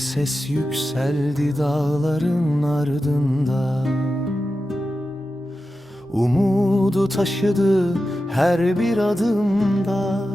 ses yükseldi dağların ardında. Umudu taşıdı her bir adımda.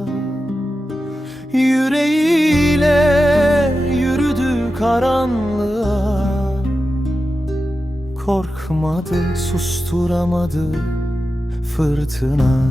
Yüreğiyle yürüdü karanlığa. Korkmadı, susturamadı fırtına.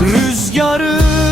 Rüzgarın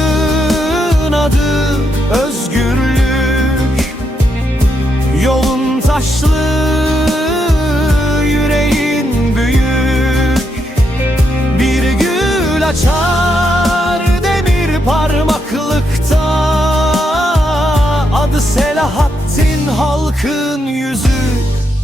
halkın yüzü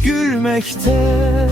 gülmekte.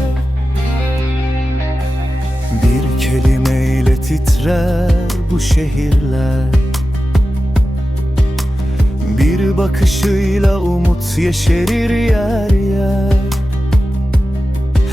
Bir kelimeyle titrer bu şehirler. Bir bakışıyla umut yeşerir yer yer.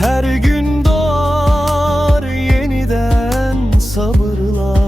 Her gün doğar yeniden sabırlar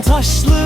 taşlı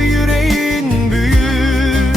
yüreğin büyük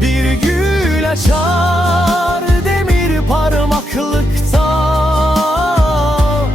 Bir gül açar demir parmaklıkta.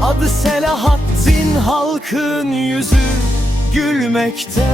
Adı Selahattin halkın yüzü gülmekte.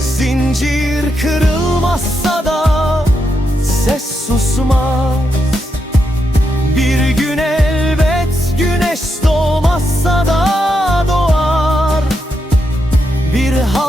Zincir kırılmazsa da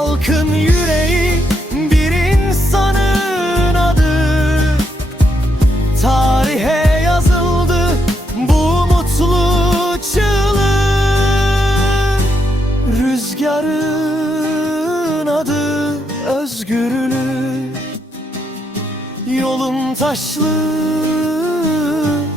halkın yüreği bir insanın adı. Tarihe yazıldı bu mutlu çığlık. Rüzgarın adı özgürlük Yolun taşlı,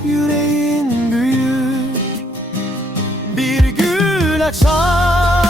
yüreğin büyük Bir gül açar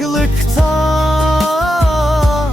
parmaklıkta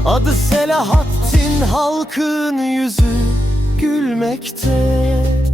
Adı Selahattin halkın yüzü gülmekte